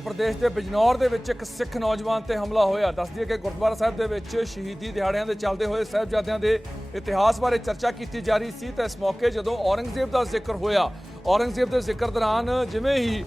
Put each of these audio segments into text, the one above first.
ਪ੍ਰਦੇਸ਼ ਦੇ ਬਿਜਨੌਰ ਦੇ ਵਿੱਚ ਇੱਕ ਸਿੱਖ ਨੌਜਵਾਨ ਤੇ ਹਮਲਾ ਹੋਇਆ। ਦੱਸਦੀ ਹੈ ਕਿ ਗੁਰਦੁਆਰਾ ਸਾਹਿਬ ਦੇ ਵਿੱਚ ਸ਼ਹੀਦੀ ਦਿਹਾੜਿਆਂ ਦੇ ਚੱਲਦੇ ਹੋਏ ਸਾਹਿਬਜ਼ਾਦਿਆਂ ਦੇ ਇਤਿਹਾਸ ਬਾਰੇ ਚਰਚਾ ਕੀਤੀ ਜਾ ਰਹੀ ਸੀ ਤਾਂ ਇਸ ਮੌਕੇ ਜਦੋਂ ਔਰੰਗਜ਼ੇਬ ਦਾ ਜ਼ਿਕਰ ਹੋਇਆ, ਔਰੰਗਜ਼ੇਬ ਦੇ ਜ਼ਿਕਰ ਦੌਰਾਨ ਜਿਵੇਂ ਹੀ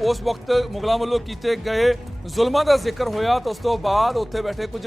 ਉਸ ਵਕਤ ਮੁਗਲਾਂ ਵੱਲੋਂ ਕੀਤੇ ਗਏ ਜ਼ੁਲਮਾਂ ਦਾ ਜ਼ਿਕਰ ਹੋਇਆ ਤਾਂ ਉਸ ਤੋਂ ਬਾਅਦ ਉੱਥੇ ਬੈਠੇ ਕੁਝ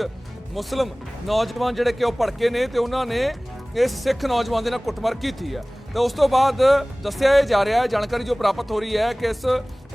ਮੁਸਲਮ ਨੌਜਵਾਨ ਜਿਹੜੇ ਕਿ ਉਹ ਭੜਕੇ ਨੇ ਤੇ ਉਹਨਾਂ ਨੇ ਇਸ ਸਿੱਖ ਨੌਜਵਾਨ ਦੇ ਨਾਲ ਕੁੱਟਮਾਰ ਕੀਤੀ ਹੈ। ਤਾਂ ਉਸ ਤੋਂ ਬਾਅਦ ਦੱਸਿਆ ਇਹ ਜਾ ਰਿਹਾ ਹੈ, ਜਾਣਕਾਰੀ ਜੋ ਪ੍ਰਾਪਤ ਹੋ ਰਹੀ ਹੈ ਕਿ ਇਸ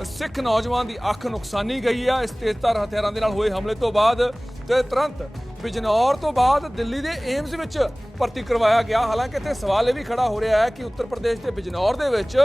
ਸਿੱਖ ਨੌਜਵਾਨ ਦੀ ਅੱਖ ਨੁਕਸਾਨੀ ਗਈ ਆ। ਇਸ ਤੇਜ਼ਧਾਰ ਹਥਿਆਰਾਂ ਦੇ ਨਾਲ ਹੋਏ ਹਮਲੇ ਤੋਂ ਬਾਅਦ ਤੇ ਤੁਰੰਤ ਬਿਜਨੌਰ ਤੋਂ ਬਾਅਦ ਦਿੱਲੀ ਦੇ ਏਮਜ਼ ਵਿੱਚ ਭਰਤੀ ਕਰਵਾਇਆ ਗਿਆ। ਹਾਲਾਂਕਿ ਇੱਥੇ ਸਵਾਲ ਇਹ ਵੀ ਖੜਾ ਹੋ ਰਿਹਾ ਹੈ ਕਿ ਉੱਤਰ ਪ੍ਰਦੇਸ਼ ਦੇ ਬਿਜਨੌਰ ਦੇ ਵਿੱਚ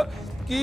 ਕੀ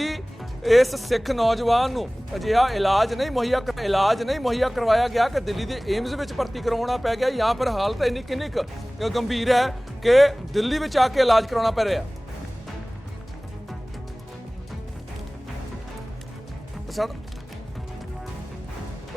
ਇਸ ਸਿੱਖ ਨੌਜਵਾਨ ਨੂੰ ਅਜਿਹਾ ਇਲਾਜ ਨਹੀਂ ਮੁਹੱਈਆ ਕਰ- ਇਲਾਜ ਨਹੀਂ ਮੁਹੱਈਆ ਕਰਵਾਇਆ ਗਿਆ ਕਿ ਦਿੱਲੀ ਦੇ ਏਮਜ਼ ਵਿੱਚ ਭਰਤੀ ਕਰਵਾਉਣਾ ਪੈ ਗਿਆ ਜਾਂ ਫਿਰ ਹਾਲਤ ਇੰਨੀ ਕਿੰਨੀ ਕੁ ਗੰਭੀਰ ਹੈ ਕਿ ਦਿੱਲੀ ਵਿੱਚ ਆ ਕੇ ਇਲਾਜ ਕਰਾਉਣਾ ਪੈ ਰਿਹਾ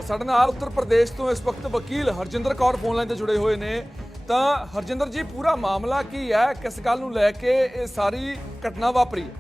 ਸਾਡੇ ਨਾਲ ਉੱਤਰ ਪ੍ਰਦੇਸ਼ ਤੋਂ ਇਸ ਵਕਤ ਵਕੀਲ ਹਰਜਿੰਦਰ ਕੌਰ ਫੋਨ ਲਾਈਨ ਤੇ ਜੁੜੇ ਹੋਏ ਨੇ। ਤਾਂ ਹਰਜਿੰਦਰ ਜੀ ਪੂਰਾ ਮਾਮਲਾ ਕੀ ਹੈ? ਕਿਸ ਗੱਲ ਨੂੰ ਲੈ ਕੇ ਇਹ ਸਾਰੀ ਘਟਨਾ ਵਾਪਰੀ? ਹੈ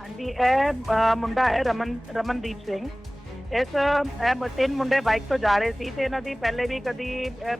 ਹਾਂਜੀ ਇਹ ਮੁੰਡਾ ਹੈ ਰਮਨ ਰਮਨਦੀਪ ਸਿੰਘ। ਇਸ ਇਹ ਤਿੰਨ ਮੁੰਡੇ ਬਾਈਕ ਤੋਂ ਜਾ ਰਹੇ ਸੀ ਤੇ ਇਹਨਾਂ ਦੀ ਪਹਿਲੇ ਵੀ ਕਦੀ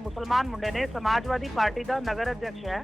ਮੁਸਲਮਾਨ ਮੁੰਡੇ ਨੇ ਸਮਾਜਵਾਦੀ ਪਾਰਟੀ ਦਾ ਨਗਰ ਅਧਿਕਸ਼ ਹੈ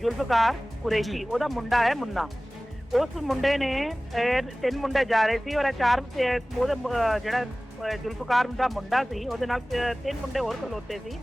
ਜ਼ੁਲਫਕਾਰ ਕੁਰੈਸ਼ੀ। ਉਹਦਾ ਮੁੰਡਾ ਹੈ ਮੁੰਨਾ। ਉਸ ਮੁੰਡੇ ਨੇ ਇਹ ਤਿੰਨ ਮੁੰਡੇ ਜਾ ਰਹੇ ਸੀ ਔਰ ਇਹ ਚਾਰ ਤੇ ਉਹਦੇ ਜਿਹੜਾ ਜ਼ੁਲਫਕਾਰ ਦਾ ਮੁੰਡਾ ਸੀ ਉਹਦੇ ਨਾਲ ਤਿੰਨ ਮੁੰਡੇ ਹੋਰ ਖਲੋਤੇ ਸੀ।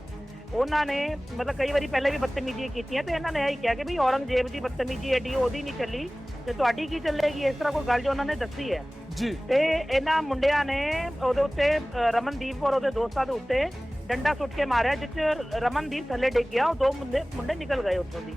ਉਹਨਾਂ ਨੇ ਮਤਲਬ ਕਈ ਵਾਰੀ ਪਹਿਲੇ ਵੀ ਬਦਤਮੀਜ਼ੀਆਂ ਕੀਤੀਆਂ ਤੇ ਇਹਨਾਂ ਨੇ ਇਹ ਕਿਹਾ ਕਿ ਵੀ ਔਰੰਗਜ਼ੇਬ ਦੀ ਬਦਤਮੀਜ਼ੀ ਐਡੀ ਉਹਦੀ ਨਹੀਂ ਚੱਲੀ ਤੇ ਤੁਹਾਡੀ ਕੀ ਚੱਲੇਗੀ? ਇਸ ਤਰ੍ਹਾਂ ਕੋਈ ਗੱਲ ਜੋ ਉਹਨਾਂ ਨੇ ਦੱਸੀ ਹੈ। ਜੀ। ਤੇ ਇਹਨਾਂ ਮੁੰਡਿਆਂ ਨੇ ਉਹਦੇ ਉੱਤੇ ਰਮਨਦੀਪ ਔਰ ਉਹਦੇ ਦੋਸਤਾਂ ਦੇ ਉੱਤੇ ਡੰਡਾ ਸੁੱਟ ਕੇ ਮਾਰਿਆ ਜਿਸ 'ਚ ਰਮਨਦੀਪ ਥੱਲੇ ਡਿੱਗ ਗਿਆ ਉਹ ਦੋ ਮੁੰਡੇ ਮੁੰਡੇ ਨਿਕਲ ਗਏ ਉੱਥੋਂ ਦੀ।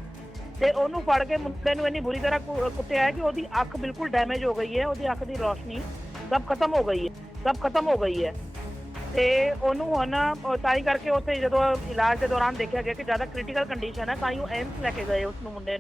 ਤੇ ਉਹਨੂੰ ਫੜ ਕੇ ਮੁੰਡੇ ਨੂੰ ਇੰਨੀ ਬੁਰੀ ਤਰ੍ਹਾਂ ਕੁ- ਕੁੱਟਿਆ ਕਿ ਉਹਦੀ ਅੱਖ ਬਿਲਕੁਲ ਡੈਮੇਜ ਹੋ ਗਈ ਹੈ, ਉਹਦੀ ਅੱਖ ਦੀ ਰੋਸ਼ਨੀ ਸਭ ਖਤਮ ਹੋ ਗਈ ਹੈ, ਸਭ ਖਤਮ ਹੋ ਗਈ ਹੈ। ਤੇ ਉਹਨੂੰ ਹੁਣ, ਉਹ ਤਾਂ ਹੀ ਕਰਕੇ ਉੱਥੇ ਜਦੋਂ ਇਲਾਜ ਦੇ ਦੌਰਾਨ ਦੇਖਿਆ ਗਿਆ ਕਿ ਜ਼ਿਆਦਾ ਕ੍ਰਿਟੀਕਲ ਕੰਡੀਸ਼ਨ ਹੈ, ਤਾਂ ਹੀ ਉਹ ਐਮਸ ਲੈ ਕੇ ਗਏ ਉਸ ਨੂੰ ਮੁੰਡੇ ਨੂੰ।